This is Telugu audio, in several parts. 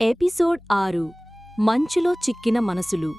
ఎపిసోడ్ ఆరు. మంచులో చిక్కిన మనసులు.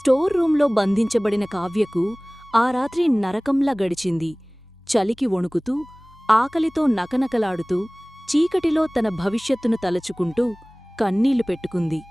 స్టోర్ రూంలో బంధించబడిన కావ్యకు ఆ రాత్రి నరకంలా గడిచింది. చలికి వణుకుతూ ఆకలితో నకనకలాడుతూ చీకటిలో తన భవిష్యత్తును తలచుకుంటూ కన్నీళ్ళు పెట్టుకుంది.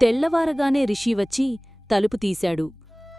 తెల్లవారగానే రిషి వచ్చి తలుపు తీశాడు.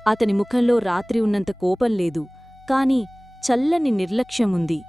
అతని ముఖంలో రాత్రి ఉన్నంత కోపం లేదు. కాని చల్లని నిర్లక్ష్యముంది.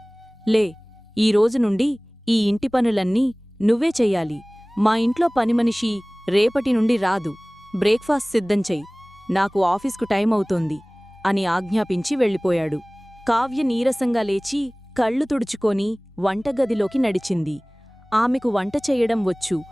లే ఈ నుండి ఈ ఇంటి పనులన్నీ నువ్వే చెయ్యాలి. మా ఇంట్లో పనిమనిషి రేపటి నుండి రాదు. బ్రేక్ఫాస్ట్ సిద్ధం చెయ్యి నాకు ఆఫీస్కు టైం అవుతోంది అని ఆజ్ఞాపించి వెళ్ళిపోయాడు. కావ్య నీరసంగా లేచి కళ్ళు తుడుచుకొని వంటగదిలోకి నడిచింది. ఆమెకు వంట చెయ్యడం వచ్చు.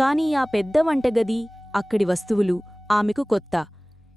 కాని ఆ పెద్ద వంటగది అక్కడి వస్తువులు ఆమెకు కొత్త.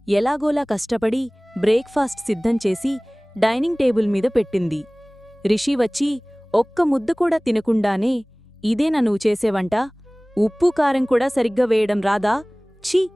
ఎలాగోలా కష్టపడి బ్రేక్ఫాస్ట్ సిద్ధం చేసి డైనింగ్ టేబుల్ మీద పెట్టింది. రిషి వచ్చి ఒక్క ముద్ద కూడా తినకుండానే ఇదేనా నువ్వు చేసేవంట ఉప్పు కారం కూడా సరిగ్గా వేయడం రాదా? ఛీ!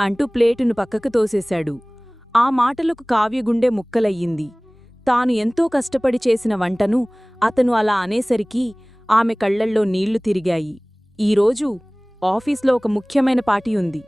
అంటూ ప్లేటును పక్కకు తోసేశాడు. ఆ మాటలకు కావ్యగుండె ముక్కలయ్యింది. తాను ఎంతో కష్టపడి చేసిన వంటను అతను అలా అనేసరికి ఆమె కళ్ళల్లో నీళ్ళు తిరిగాయి. ఈరోజు ఆఫీస్లో ఒక ముఖ్యమైన పార్టీ ఉంది.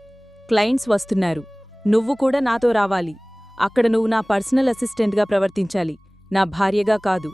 క్లయింట్స్ వస్తున్నారు. నువ్వు కూడా నాతో రావాలి. అక్కడ నువ్వు నా పర్సనల్ అసిస్టెంట్గా ప్రవర్తించాలి. నా భార్యగా కాదు.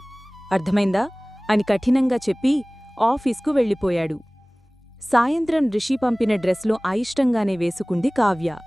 అర్థమైందా? అని కఠినంగా చెప్పి ఆఫీస్కు వెళ్ళిపోయాడు. సాయంత్రం రిషి పంపిన డ్రెస్లో అయిష్టంగానే వేసుకుంది కావ్య.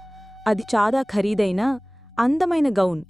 అది చాలా ఖరీదైన అందమైన గౌన్.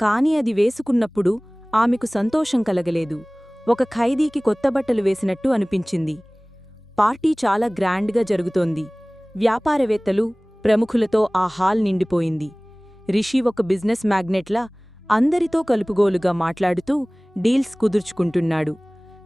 కాని అది వేసుకున్నప్పుడు ఆమెకు సంతోషం కలగలేదు. ఒక ఖైదీకి కొత్త బట్టలు వేసినట్టు అనిపించింది. పార్టీ చాలా గ్రాండ్గా జరుగుతోంది. వ్యాపారవేత్తలు ప్రముఖులతో ఆ హాల్ నిండిపోయింది. రిషి ఒక బిజినెస్ మ్యాగ్నెట్లా అందరితో కలుపుగోలుగా మాట్లాడుతూ డీల్స్ కుదుర్చుకుంటున్నాడు.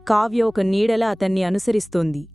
కావ్య ఒక నీడలా అతన్ని అనుసరిస్తోంది.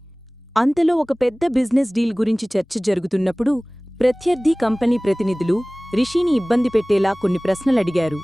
అంతలో ఒక పెద్ద బిజినెస్ డీల్ గురించి చర్చ జరుగుతున్నప్పుడు ప్రత్యర్థి కంపెనీ ప్రతినిధులు రిషిని ఇబ్బంది పెట్టేలా కొన్ని ప్రశ్నలడిగారు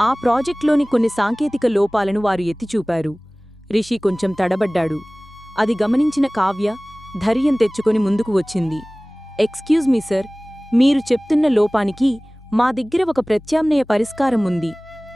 ఆ ప్రాజెక్ట్లోని కొన్ని సాంకేతిక లోపాలను వారు ఎత్తిచూపారు. రిషి కొంచెం తడబడ్డాడు. అది గమనించిన కావ్య ధైర్యం తెచ్చుకొని ముందుకు వచ్చింది. ఎక్స్క్యూజ్ మీ సర్ మీరు చెప్తున్న లోపానికి మా దగ్గర ఒక ప్రత్యామ్నాయ పరిష్కారం ఉంది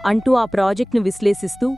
అంటూ ఆ ప్రాజెక్ట్ను విశ్లేషిస్తూ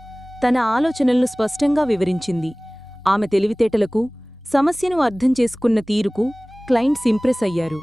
తన ఆలోచనలను స్పష్టంగా వివరించింది. ఆమె తెలివితేటలకు సమస్యను అర్థం చేసుకున్న తీరుకు క్లయింట్స్ ఇంప్రెస్ అయ్యారు.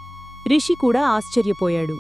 రిషి కూడా ఆశ్చర్యపోయాడు.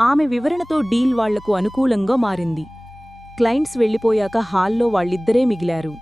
ఆమె వివరణతో డీల్ వాళ్ళకు అనుకూలంగా మారింది. క్లయింట్స్ వెళ్ళిపోయాక హాల్లో వాళ్ళిద్దరే మిగిలారు.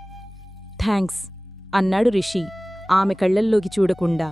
థ్యాంక్స్ అన్నాడు రిషి ఆమె కళ్ళల్లోకి చూడకుండా.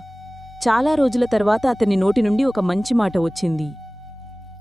చాలా రోజుల తర్వాత అతని నోటి నుండి ఒక మంచి మాట వచ్చింది.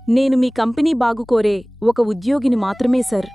నేను మీ కంపెనీ బాగుకోరే ఒక ఉద్యోగిని మాత్రమే సర్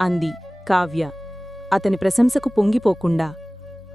అంది కావ్య. అతని ప్రశంసకు పొంగిపోకుండా.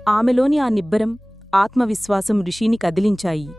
ఆమెలోని ఆ నిబ్బరం ఆత్మవిశ్వాసం ఋషిని కదిలించాయి.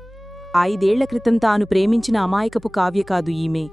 ఐదేళ్ళ క్రితం తాను ప్రేమించిన అమాయకపు కావ్య కాదు ఈమె.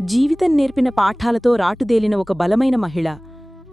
జీవితం నేర్పిన పాఠాలతో రాటుదేలిన ఒక బలమైన మహిళ.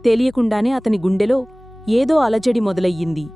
తెలియకుండానే అతని గుండెలో ఏదో అలజడి మొదలయ్యింది.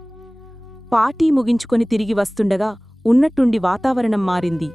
పార్టీ ముగించుకొని తిరిగి వస్తుండగా ఉన్నట్టుండి వాతావరణం మారింది.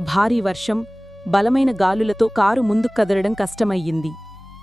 భారీ వర్షం బలమైన గాలులతో కారు ముందుకు కదలడం కష్టమయ్యింది.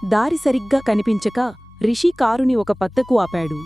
దారి సరిగ్గా కనిపించక రిషి కారుని ఒక పత్తకు ఆపాడు.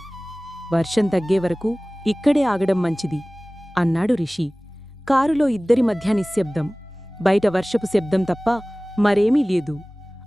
వర్షం తగ్గే వరకు ఇక్కడే ఆగడం మంచిది అన్నాడు రిషి. కారులో ఇద్దరి మధ్య నిశ్శబ్దం. బయట వర్షపు శబ్దం తప్ప మరేమీ లేదు.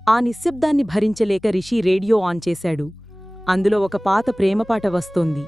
ఆ నిశ్శబ్దాన్ని భరించలేక రిషి రేడియో ఆన్ చేశాడు. అందులో ఒక పాత ప్రేమపాట వస్తోంది.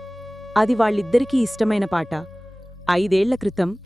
అది వాళ్ళిద్దరికీ ఇష్టమైన పాట. ఐదేళ్ళ క్రితం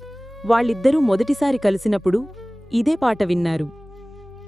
వాళ్ళిద్దరూ మొదటిసారి కలిసినప్పుడు ఇదే పాట విన్నారు.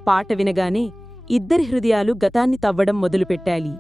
పాట వినగానే ఇద్దరి హృదయాలు గతాన్ని తవ్వడం మొదలుపెట్టాలి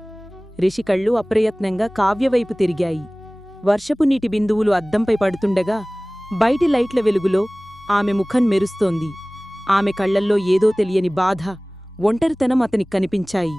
రిషికళ్ళు అప్రయత్నంగా కావ్యవైపు తిరిగాయి. వర్షపు నీటి బిందువులు అద్దంపై పడుతుండగా బయటి లైట్ల వెలుగులో ఆమె ముఖం మెరుస్తోంది. ఆమె కళ్ళల్లో ఏదో తెలియని బాధ ఒంటరితనం అతనికి కనిపించాయి.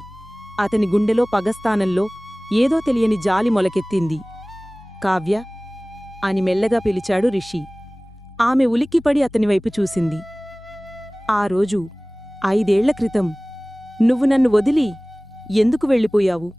అతని గుండెలో పగస్థానంలో ఏదో తెలియని జాలి మొలకెత్తింది. కావ్య అని మెల్లగా పిలిచాడు రిషి. ఆమె ఉలిక్కిపడి అతనివైపు చూసింది. ఆ రోజు ఐదేళ్ళ క్రితం నువ్వు నన్ను వదిలి ఎందుకు వెళ్ళిపోయావు?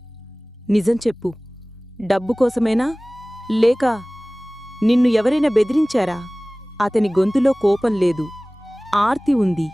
నిజం చెప్పు. డబ్బు కోసమేనా? లేక నిన్ను ఎవరైనా బెదిరించారా? అతని గొంతులో కోపం లేదు. ఆర్తి ఉంది.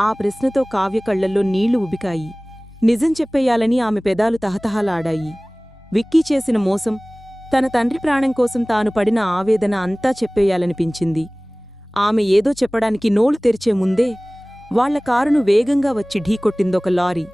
ఆ ప్రశ్నతో కావ్య కళ్ళల్లో నీళ్ళు ఉబికాయి. నిజం చెప్పేయాలని ఆమె పెదాలు తహతహలాడాయి. విక్కీ చేసిన మోసం తన తండ్రి ప్రాణం కోసం తాను పడిన ఆవేదన అంతా చెప్పేయాలనిపించింది. ఆమె ఏదో చెప్పడానికి నోలు తెరిచే ముందే వాళ్ళ కారును వేగంగా వచ్చి ఢీకొట్టిందొక లారీ.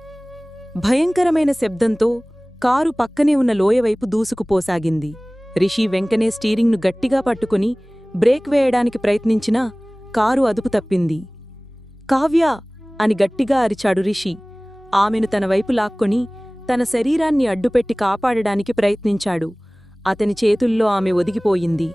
భయంకరమైన శబ్దంతో కారు పక్కనే ఉన్న లోయవైపు దూసుకుపోసాగింది. రిషి వెంకనే స్టీరింగ్ను గట్టిగా పట్టుకుని బ్రేక్ వేయడానికి ప్రయత్నించినా కారు అదుపు తప్పింది. కావ్య అని గట్టిగా అరిచాడు రిషి. ఆమెను తన వైపు లాక్కొని తన శరీరాన్ని అడ్డుపెట్టి కాపాడడానికి ప్రయత్నించాడు. అతని చేతుల్లో ఆమె ఒదిగిపోయింది.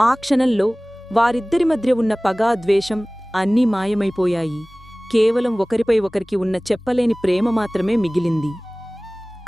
ఆ క్షణంలో వారిద్దరి మధ్య ఉన్న పగా ద్వేషం అన్నీ మాయమైపోయాయి. కేవలం ఒకరిపై ఒకరికి ఉన్న చెప్పలేని ప్రేమ మాత్రమే మిగిలింది.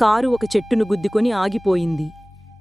కారు ఒక చెట్టును గుద్దుకొని ఆగిపోయింది.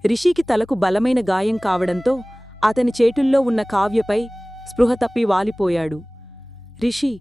రిషికి తలకు బలమైన గాయం కావడంతో అతని చేతుల్లో ఉన్న కావ్యపై స్పృహ తప్పి వాలిపోయాడు. రిషి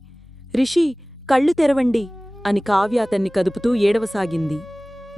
రిషి కళ్ళు తెరవండి అని కావ్య అతన్ని కదుపుతూ ఏడవసాగింది.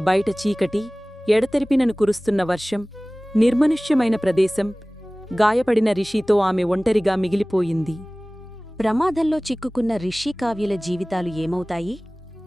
బయట చీకటి ఎడతెరిపినను కురుస్తున్న వర్షం నిర్మనుష్యమైన ప్రదేశం గాయపడిన రిషితో ఆమె ఒంటరిగా మిగిలిపోయింది. ప్రమాదంలో చిక్కుకున్న రిషి కావ్యల జీవితాలు ఏమవుతాయి?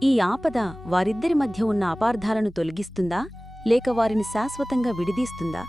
ఈ ఆపద వారిద్దరి మధ్య ఉన్న అపార్థాలను తొలగిస్తుందా? లేక వారిని శాశ్వతంగా విడిదీస్తుందా?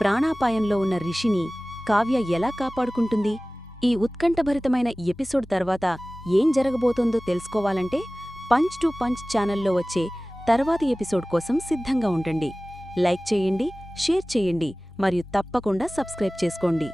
ప్రాణాపాయంలో ఉన్న రిషిని కావ్య ఎలా కాపాడుకుంటుంది? ఈ ఉత్కంఠభరితమైన ఎపిసోడ్ తర్వాత ఏం జరగబోతోందో తెలుసుకోవాలంటే పంచ్ టు పంచ్ ఛానల్లో వచ్చే తర్వాతి ఎపిసోడ్ కోసం సిద్ధంగా ఉండండి. లైక్ చేయండి షేర్ చేయండి మరియు తప్పకుండా సబ్స్క్రైబ్ చేసుకోండి.